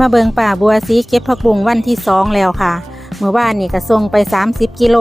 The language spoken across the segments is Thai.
มาเบิงป่าบัวสีเก็บผักบุ้งวันที่สองแล้วค่ะเมื่อวานนี่ก็ส่งไป 30 กิโล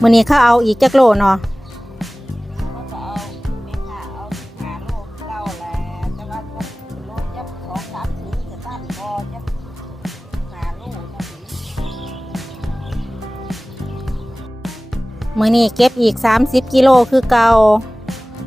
มื่อนี้เขาเอาอีกจักโลเนาะเขาก็เอาไปหาเอาหาโลเนาะเมื่อนี้เก็บอีก 30 กิโลคือเกา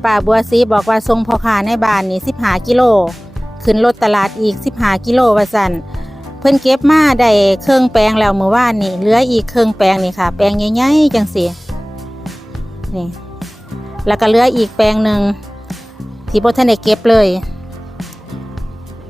ป่าบัวสีบอกว่าส่งพอคาในบ้านนี่15 กิโล ขึ้นรถตลาดอีก 15 กิโลว่าสันเพิ่นเก็บมาได้เครื่องแปลงแล้วเมื่อวานนี่เหลืออีกเครื่องแปลงนี่ค่ะ แปลงใหญ่ๆจังสินี่แล้วก็เหลืออีกแปลงหนึ่งที่บ่ทันได้เก็บเลย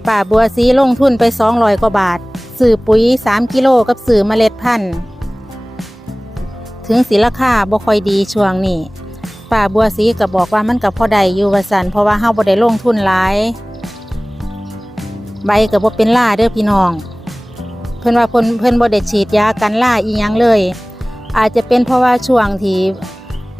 ป่าบัวสีลงทุนไป200กว่าบาทซื้อปุ๋ย 3 กิโลกับซื้อเมล็ดพันธุ์ถึงสิราคาบ่ค่อยดีช่วงนี้ป่าบัวสีก็บอกว่ามันกับพ่อได้อยู่วสันเพราะว่าเฮาบ่ได้ลงทุนหลาย ใบก็บ่เป็นล่าเด้อพี่น้อง เพิ่นว่าเพิ่นเพิ่นบ่ได้ฉีดยากันล่าอีหยังเลย อาจจะเป็นเพราะว่าช่วงที่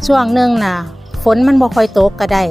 ช่วงหนึ่งน่ะ ฝนมันบ่ค่อยตกก็ได้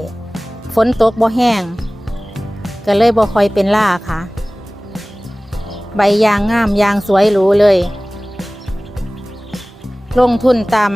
ฝนตกบ่แห้งก็เลยบ่ค่อยเป็นล่าค่ะ ใบยางงามยางสวยหรูเลย ลงทุนตาม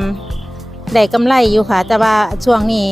ได้กำไรอยู่ค่ะ แต่ว่าช่วงนี้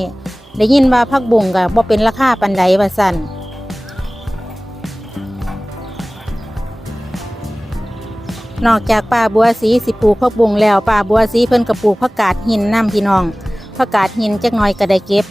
ได้ยินว่าพักบุ่งกับบ่เป็นราคาปันใดว่าสั่น นอกจากป่าบัวสีสิปลูกพักบุงแล้วป่าบัวสีเพิ่นก็ปลูกผักกาดหินน้ำพี่น้องผักกาดหินจักหน่อยก็ได้เก็บ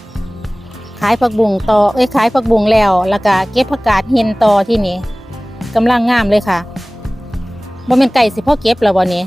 ขายผักบุงต่อเอ้ยขายผักบุงแล้ว แล้วก็เก็บผักกาดหินต่อที่นี่กำลังงามเลยค่ะบ่แม่นไก่สิพ่อเก็บแล้วบ่นี้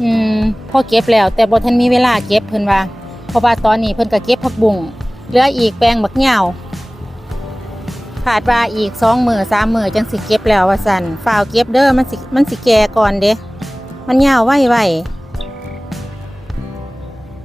อืมพอเก็บแล้ว แต่บ่ทันมีเวลาเก็บเพิ่นว่าเพราะว่าตอนนี้เพิ่นก็เก็บผักบุงเหลืออีกแปลงบักเหงา ขาดว่าอีกสองมือสามมือจังสิเก็บแล้วว่าสันฝ่าวเก็บเด้อมันสิมันสิแก่ก่อนเด้มันเหงาวไว้ไว้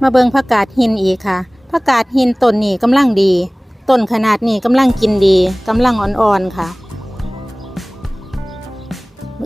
มาเบิ่งผักกาดหินอีกค่ะผักกาดหินต้นนี้กำลังดีต้นขนาดนี้กำลังกินดีกำลังอ่อนๆค่ะ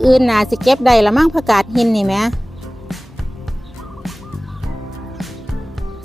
อื่นน่าสิเก็บได้ละมั้งผักกาดหินนี่แหม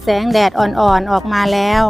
แสงแดดอ่อนๆออกมาแล้ว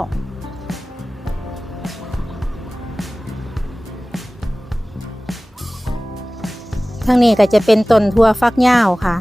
ทางนี้ก็จะเป็นต้นทั่วฟักย่าวค่ะ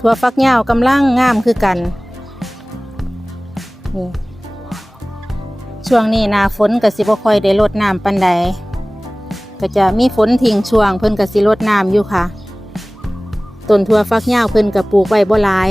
ทั่วฟักย่าวกำลังงามคือกันนี่ช่วงนี้นาฝนก็สิบค่อยได้ลดน้ำปันใดก็จะมีฝนทิ้งช่วงเพิ่นก็สิลดน้ำอยู่ค่ะต้นทั่วฟักย่าวเพิ่นก็ปลูกไว้บ่หลาย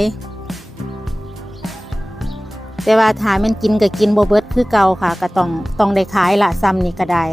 แต่ว่าถ้ามันกินก็กินบ่เบิดคือเก่าค่ะ ก็ต้องต้องได้ขายละซ้ำนี่ก็ได้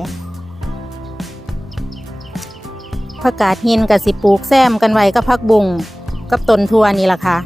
ผักกาดหินกับสิปลูกแซมกันไว้กับผักบุงกับต้นทั่วนี่ล่ะค่ะ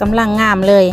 กำลังงามเลย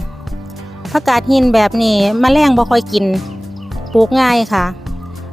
ผักกาดหินแบบนี้มแมลงบ่ค่อยกิน ปลูกง่ายค่ะ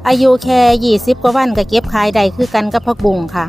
อายุแค่ยี่สิบกว่าวันก็เก็บขายได้คือกันกับผักบุงค่ะ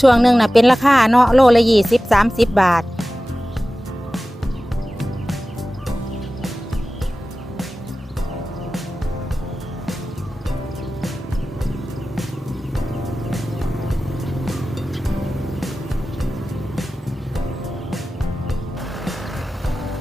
ช่วงหนึ่งน่ะเป็นราคาเนาะโลละยี่สิบสามสิบบาท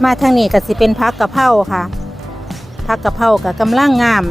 มาทางนี้ก็สิเป็นพักกะเพราค่ะพักกะเพรากับกำลังงาม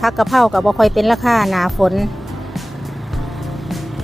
พักกะเพรากับบ่ค่อยเป็นราคาหนาฝน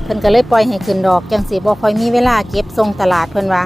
เพิ่นก็เลยปล่อยให้ขึ้นดอกจังสีบ่ค่อยมีเวลาเก็บส่งตลาดเพิ่นว่า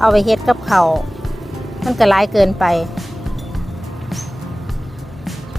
เอาไปเฮ็ดกับเขามันก็หลายเกินไป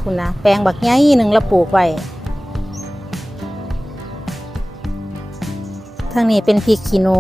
คุณนะแปลงบักใหญ่หนึ่งแล้วปลูกไว้ทางนี้เป็นพริกขี้หนู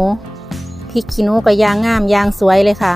พริกขี้หนูก็ยางงามยางสวยเลยค่ะ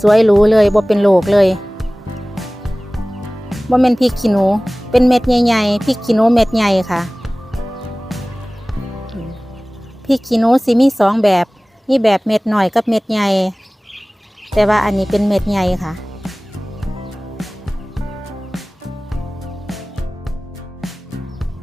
สวยหรูเลยบ่เป็นโลกเลยบ่เป็นพริกขี้หนูเป็นเม็ดใหญ่ๆพริกขี้หนูเม็ดใหญ่ค่ะพริกขี้หนูสิมีสองแบบมีแบบเม็ดหน่อยกับเม็ดใหญ่แต่ว่าอันนี้เป็นเม็ดใหญ่ค่ะ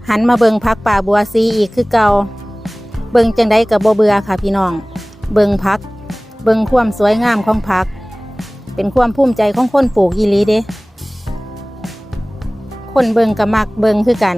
หันมาเบิงพักป่าบัวซีอีกคือเก่าเบิงจังได้กับบ่เบือค่ะพี่น้อง เบิงพัก เบิงควมสวยงามของพัก เป็นความภูมิใจของคนปลูกอีลีเด้คนเบิงกับมักเบิงคือกัน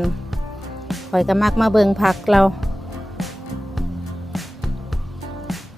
ข่อยกับมักมาเบิงพักเรา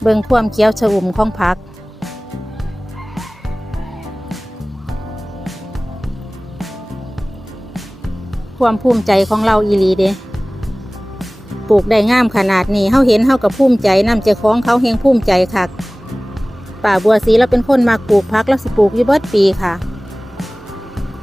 เบิงควมเคี้ยวชะอุ่มของพักความภูมิใจของเราอีลีเด้ ปลูกได้งามขนาดนี้เฮาเห็นเฮากับภูมิใจนำเจ้าของเขาเฮงภูมิใจคักป่าบัวสีเราเป็นคนมักปลูกพักแล้วสิปลูกอยู่เบิดปีค่ะ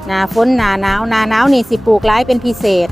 หนาฝนหนาหนาวหนาหนาวนี่สิปลูกหลายเป็นพิเศษ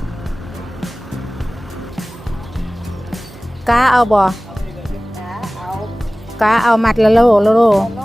กาเอาบ่ขาเอากาเอามัดละโลละโลโลโล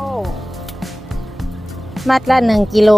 มัดละหนึ่งกิโล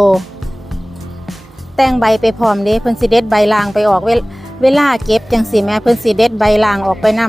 แต่งใบไปพร้อมเด้เพิ่นสิเด็ดใบลางไปออกเวล เวลาเก็บจังสิแม่เพิ่นสิเด็ดใบลางออกไปนํ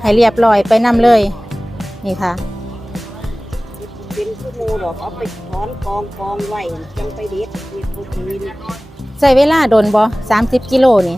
ให้เรียบร้อยไปนํเลย นี่ค่ะเป็นชั่วโมงหรอกเอาไปถอนกองกองไว้จังไปเด็ดเด็ดพวกนี้ใช้เวลาโดนบ่30กิโลนี่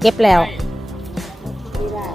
เก็บแล้วไม่ได้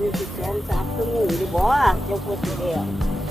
มีสิบสองสามชั่วโมงดีบ่เจ้าพวกเดียว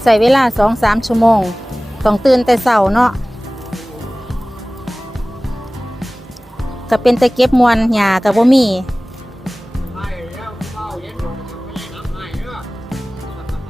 ใส่เวลา2-3ชั่วโมงต้องตื่นแต่เช้าเนาะ ก็เป็นแต่เก็บมวนหญ้าก็บ่มี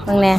เบิ่งแหน่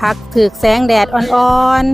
พักถึกแสงแดดอ่อน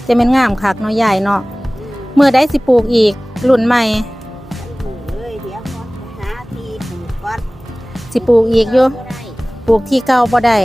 ๆ จะเป็นงามคักเนาะใหญ่เนาะเมื่อได้สิปลูกอีกรุ่นใหม่ฉันหูเลยเดี๋ยวเขาหาทีปลูกก่อนสิปลูกอีกอยู่บ่ได้ปลูกที่เก้าบ่ได้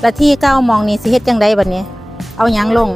และที่เก้ามองนี่สิเฮ็ดจังไดบัดนี้ เอาหยังลง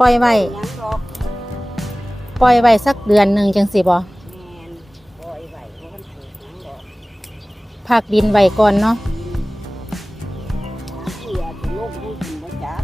ปล่อยไว้หยังดอกปล่อยไว้สักเดือนหนึ่งจังสิบ่แมนปล่อยไว้บ่มันปลูกหยังดอกพักดินไว้ก่อนเนาะหาเสียจะลงให้กินบ่จัก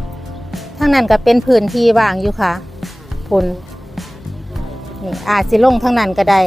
ทั้งนั้นก็เป็นพื้นที่ว่างอยู่ค่ะพุ่นนี่อาจสิลงทั้งนั้นก็ได้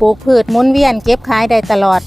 ปลูกพืชหมุนเวียนเก็บขายได้ตลอด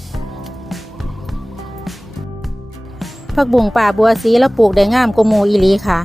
ผักบุ้งป่าบัวสีแล้วปลูกได้งามกว่าหมูอีหลีค่ะ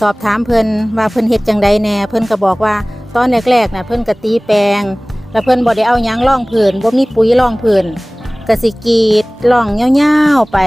สอบถามเพิ่นว่าเพิ่นเฮ็ดจังใดแน่เพิ่นก็บอกว่าตอนแรกๆน่ะเพิ่นก็ตีแปลง แล้วเพิ่นบ่ได้เอาหยังร่องผืนบ่มีปุ๋ยร่องผืนก็สิกรีดร่องยาวๆไป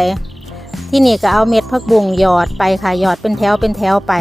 ที่นี่ก็เอาเม็ดผักบุ้งหยอดไปค่ะหยอดเป็นแถวเป็นแถวไป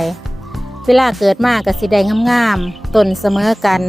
เวลาเกิดมาก็สิได้งามๆต้นเสมอกัน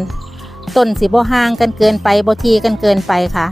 ต้นสิบ่ห่างกันเกินไปบ่ทีกันเกินไปค่ะ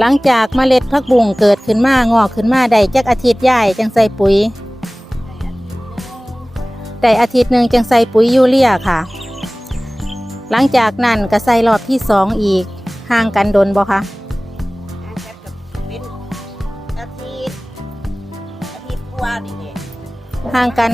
หลังจากเมล็ดผักบุ้งเกิดขึ้นมางอกขึ้นมาได้จักอาทิตย์ย่ายจังใส่ปุ๋ยได้อาทิตย์หนึ่งจังใส่ปุ๋ยยูเรียค่ะ หลังจากนั้นก็ใส่รอบที่สองอีกห่างกันโดนบ่คะอาจจะกับเป็นอาทิตย์อาทิตย์กว่านี่หละห่างกัน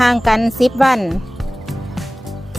ห่างกันสิบวัน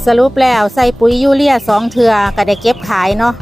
สรุปแล้วใส่ปุ๋ยยูเรียสองเทือก็ได้เก็บขายเนาะ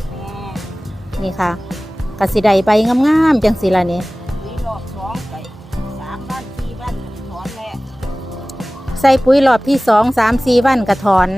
นี่ค่ะกสิได้ใบงามๆจังสิละนี่ปุ๋ยรอบสองไปสามวันสี่วันก็ถอนแล้วใส่ปุ๋ยรอบที่สองสามสี่วันกระถอน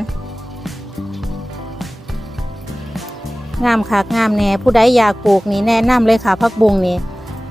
งามคักงามแน่ผู้ใดอยากปลูกนี่แนะนำเลยค่ะพักบุงนี่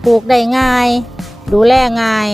ปลูกได้ง่าย ดูแลง่าย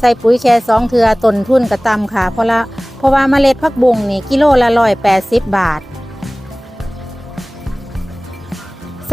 ใส่ปุ๋ยแค่สองเทือต้นทุนกระตำค่ะ เพราะละเพราะว่าเมล็ดพักบุงนี่กิโลละร้อยแปดสิบบาท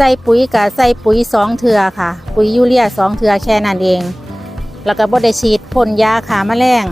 ใส่ปุ๋ยกับใส่ปุ๋ยสองเทือค่ะ ปุ๋ยยูเรียสองเทือแค่นั้นเอง แล้วก็บ่ได้ฉีดพ่นยาขาแมลง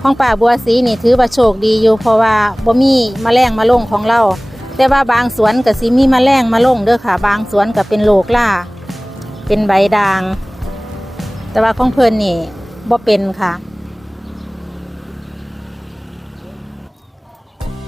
ของป่าบัวสีนี่ถือว่าโชคดีอยู่เพราะว่าบ่มีแมลงมาลงของเรา แต่ว่าบางสวนก็สิมีแมลงมาลงเด้อค่ะ บางสวนก็เป็นโรคล่า เป็นใบด่าง แต่ว่าของเพิ่นนี่บ่เป็นค่ะ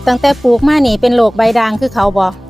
ตั้งแต่ปลูกมานี่เป็นโรคใบด่างคือเขาบ่ปลูก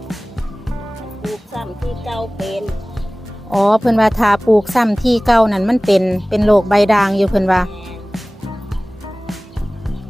เก่าเป็นอ๋อเพิ่นว่าถ้าปลูกซ้ำที่เก่านั่นมันเป็นเป็นโรคใบด่างอยู่เพิ่นว่า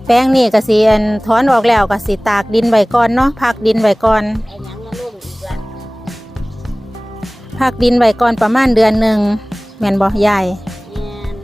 แป้งนี่ก็สิอันถอนออกแล้วก็สิตากดินไว้ก่อนเนาะพักดินไว้ก่อนเอาหยังมาลงอีกละพักดินไว้ก่อนประมาณเดือนหนึ่งแม่นบ่ยายแม่น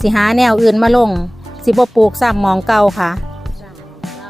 สิหาแนวอื่นมาลง สิบ่ปลูกซ้ำหมองเก่าค่ะ ซ้ำเรา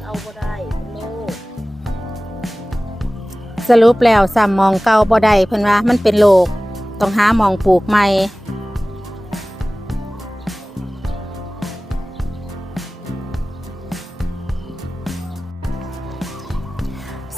เราบ่ได้เป็นโลก สรุปแล้วซ้ำมองเก่าบ่ได้เพิ่นว่ามันเป็นโรคต้องหาหมองปลูกใหม่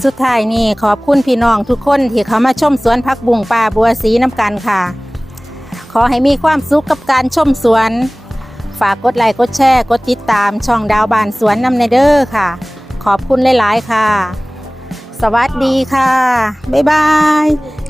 สุดท้ายนี่ขอบคุณพี่น้องทุกคนที่เขามาชมสวนพักบุงป่าบัวสีน้ำกันค่ะ ขอให้มีความสุขกับการชมสวน ฝากกดไลค์กดแชร์ กดติดตามช่องดาวบานสวนนำในเด้อค่ะ ขอบคุณหลาย ๆ ค่ะ สวัสดีค่ะ บ๊ายบาย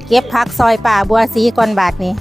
เก็บพักซอยป่าบัวสีก่อนบาทนี้